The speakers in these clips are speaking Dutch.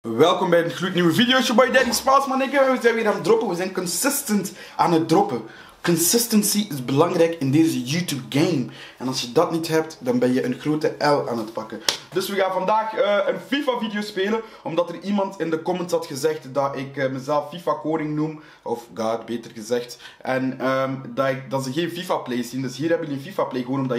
Welkom bij een gloednieuwe video. It's Daddy Spaas, man. Ik, we zijn weer aan het droppen. We zijn consistent aan het droppen. Consistency is belangrijk in deze YouTube game. En als je dat niet hebt, dan ben je een grote L aan het pakken. Dus we gaan vandaag uh, een FIFA video spelen. Omdat er iemand in de comments had gezegd dat ik uh, mezelf FIFA koning noem. Of God, beter gezegd. En um, dat, ik, dat ze geen FIFA play zien. Dus hier hebben jullie FIFA play gewoon omdat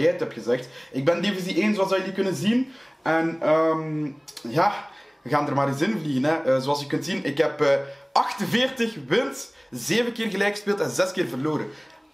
jij het hebt gezegd. Ik ben divisie 1 zoals jullie kunnen zien. En um, ja... We gaan er maar eens in vliegen. Hè. Uh, zoals je kunt zien, ik heb uh, 48 wins, 7 keer gelijk gespeeld en 6 keer verloren.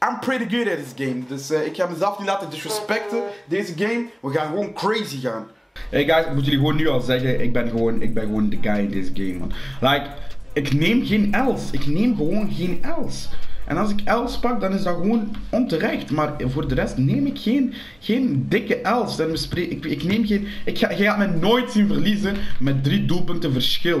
I'm pretty good at this game. Dus uh, ik ga mezelf niet laten disrespecten, deze game. We gaan gewoon crazy gaan. Hey guys, ik moet jullie gewoon nu al zeggen, ik ben gewoon, ik ben gewoon de guy in deze game, man. Like, ik neem geen L's. Ik neem gewoon geen L's. En als ik L's pak, dan is dat gewoon onterecht. Maar voor de rest neem ik geen, geen dikke L's. Ik, ik neem geen, ik ga, je gaat me nooit zien verliezen met drie doelpunten verschil,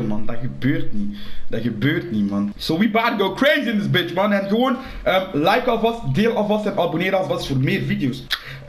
man. Dat gebeurt niet. Dat gebeurt niet, man. So we to go crazy in this bitch, man. En gewoon um, like alvast, deel alvast en abonneer alvast voor meer video's.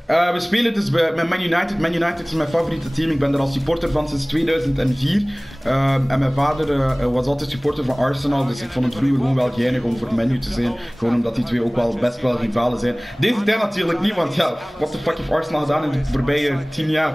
Uh, we spelen dus met Man United. Man United is mijn favoriete team. Ik ben er als supporter van sinds 2004. Uh, en mijn vader uh, was altijd supporter van Arsenal. Dus ik vond het vroeger gewoon wel geinig om voor Menu te zijn. Gewoon omdat die twee ook wel best wel rivalen zijn. Deze tijd natuurlijk niet, want ja, wat de fuck heeft Arsenal gedaan in de voorbije 10 jaar?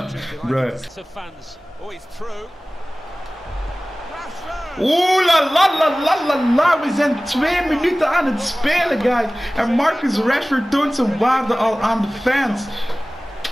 Bruh. Oeh la la la la la la, we zijn twee minuten aan het spelen guys. En Marcus Rashford toont zijn waarde al aan de fans.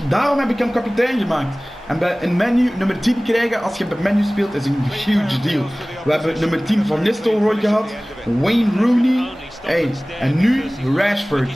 Daarom heb ik hem kapitein gemaakt. En bij een menu nummer 10 krijgen als je bij menu speelt is een huge deal. We hebben nummer 10 van Nistelrooy gehad, Wayne Rooney, hey, en nu Rashford.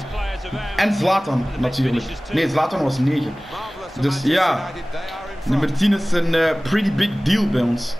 En Zlatan natuurlijk. Nee, Zlatan was 9. Dus ja, nummer 10 is een uh, pretty big deal bij ons.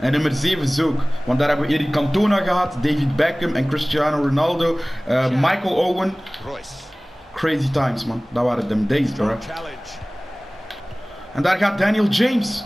En nummer 7 is ook. Want daar hebben we Eric Cantona gehad, David Beckham en Cristiano Ronaldo. Uh, Michael Owen. Crazy times, man. Dat waren them days, bro. En daar gaat Daniel James.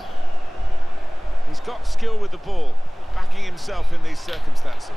He's got skill with the ball. Backing himself in these circumstances.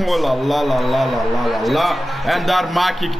Oh la la la la la la la la. En daar maak ik 2-0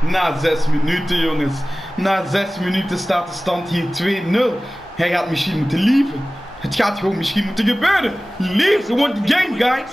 na 6 minuten, jongens. Na 6 minuten staat de stand hier 2-0. Hij gaat misschien moeten lieven. Het gaat gewoon misschien moeten gebeuren. Leave gewoon de game, guy.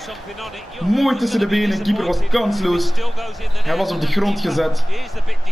Mooi tussen de benen. Keeper was kansloos. Hij was op de grond gezet.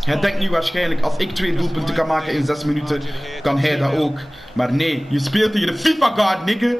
Hij denkt nu waarschijnlijk, als ik twee doelpunten kan maken in 6 minuten, kan hij dat ook. Maar nee, je speelt tegen de FIFA guard, nigga.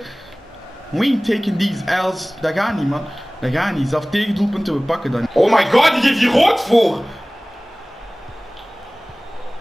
We ain't taking these L's. Dat gaat niet, man. Dat gaat niet. Zelf tegen doelpunten, we pakken dan. Oh my god, die geeft hier rood voor.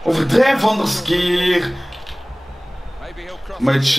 Overdrijf anders keer. Met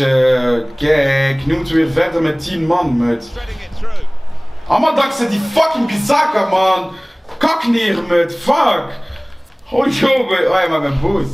kijk, nu moeten we weer verder met 10 man, met. Allemaal dankzij die fucking Bizaka, man. Kak neer, met. Fuck. Oh, joh, oh, ja, maar ben boos.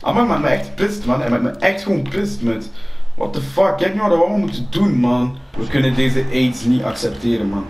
Allemaal met me echt pist, man. En met me echt gewoon pist, met. What the fuck? Kijk nu wat we allemaal moeten doen, man. We kunnen deze aids niet accepteren, man.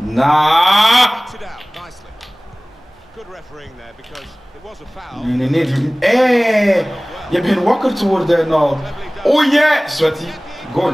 Nah. Nee, nee, nee. Hey, je begint wakker te worden nou. Oh yeah! Sweaty. Goal.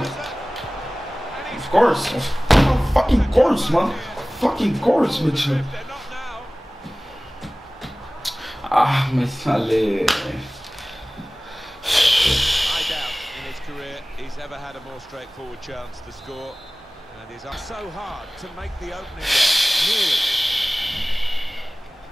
Of course. Of fucking course, man. Fucking course, je. Ah, met allee. He's ever had a more straightforward chance to score and he's so hard to make the opening nearly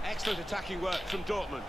excellent attacking work from Dortmund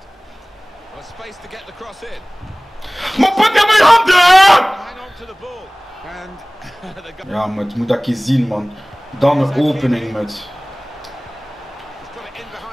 well, space to get the cross in maar pak hem in handen! Ja, maar het moet dat je zien, man. Dan een opening met.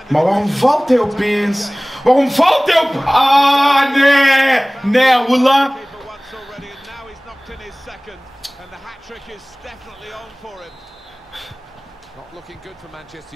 Maar waarom valt hij opeens? Waarom valt hij op? Ah, nee! Nee, lang?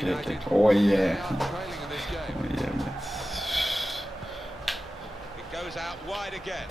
Kijk, kijk. Oh yeah. Oh yeah, man. Goes out wide again.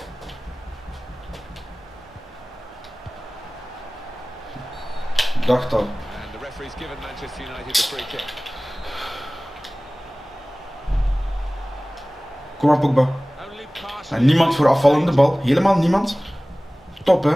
Dacht al. And the referee's given Manchester United the free kick. Kom maar Pogba. En niemand voor afvallende bal. Helemaal niemand. Top hè.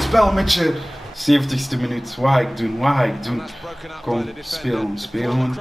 Spel met je 70ste minuut. Ga ik doen? Ga ik doen? Kom, speel hem, speel hem.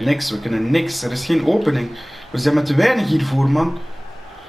Niks, we kunnen niks. Er is geen opening. We zijn met te weinig hiervoor, man.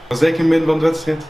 Dat is eigenlijk een midden van de wedstrijd.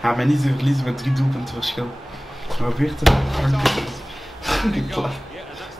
Ga mij niet verliezen met drie doelpunten verschil. Maar weer te Ik ben klaar.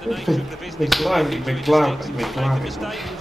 Ik ben klaar, ik ben klaar, ik ben klaar. Ik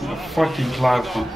ben fucking klaar van.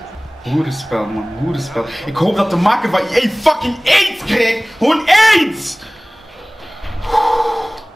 Hoerenspel, man, hoerenspel. Ik hoop dat de maker van EA fucking AIDS krijgt. Gewoon AIDS!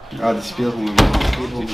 Ja, die speelt gewoon met.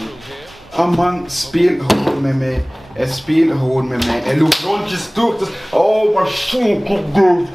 Ah man, speel gewoon met mij. Hij speelt gewoon met mij. Hij loopt rondjes door. Dus, oh, maar zo goed.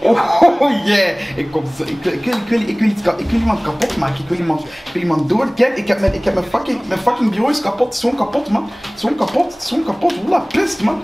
Oh yeah! Ik, kom, zo- ik, ik, wil, ik, wil, ik, wil ik wil iemand kapot maken. Ik wil iemand, ik wil iemand door. Kijk, ik heb mijn, ik heb mijn fucking, mijn fucking bureau kapot. Zo'n kapot, man. Zo'n kapot, zo'n kapot. Oela, pist, man.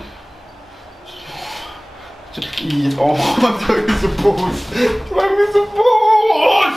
Oh, wat ben je zo boos? Waarom ben je zo boos?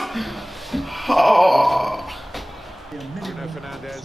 Bruno Fernandez.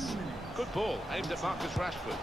Good ball, aimed at Marcus Rashford.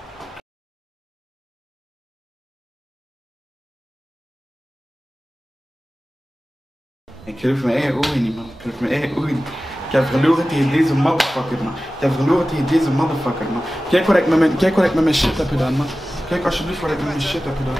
Ik geloof mijn eigen ogen niet, man. Ik geloof mijn eigen ogen niet. Ik heb verloren tegen deze motherfucker, man. Ik heb verloren tegen deze motherfucker, man. Kijk wat ik met mijn, kijk wat ik met mijn shit heb gedaan, man. Kijk alsjeblieft wat ik met mijn shit heb gedaan.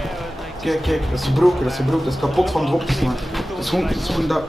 Kijk, kijk, dat is gebroken, dat is gebroken, dat is kapot van erop te slaan. Dat is gewoon, dat is gewoon dat.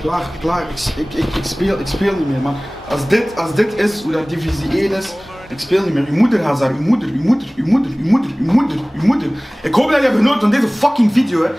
Klaar, klaar, ik, ik, ik, ik, speel, ik speel niet meer, man. Als dit, als dit is hoe dat divisie 1 is, ik speel niet meer. Uw moeder, Hazard, uw moeder, uw moeder, uw moeder, uw moeder, uw moeder, uw moeder. Ik hoop dat je hebt genoten van deze fucking video, hè.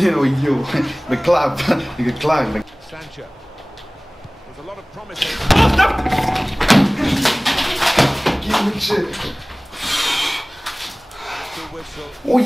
Yo, yo, ik ben klaar, ik ben klaar. Ik ben... Sancho. There's a lot of promise. Oh, stop! Still whistle. Oh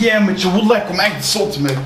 yeah, maatje, wallah, ik kom echt zot, man.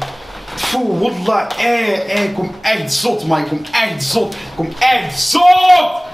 Pfoe, wallah, eh, eh, kom echt zot, man. Kom echt zot. Kom echt zot!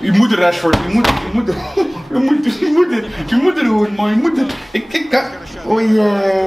Uw moeder, Rashford, uw moeder, uw moeder, uw moeder, uw moeder, uw moeder hoor, man, uw moeder. Ik, ik kan, oh yeah.